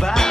back.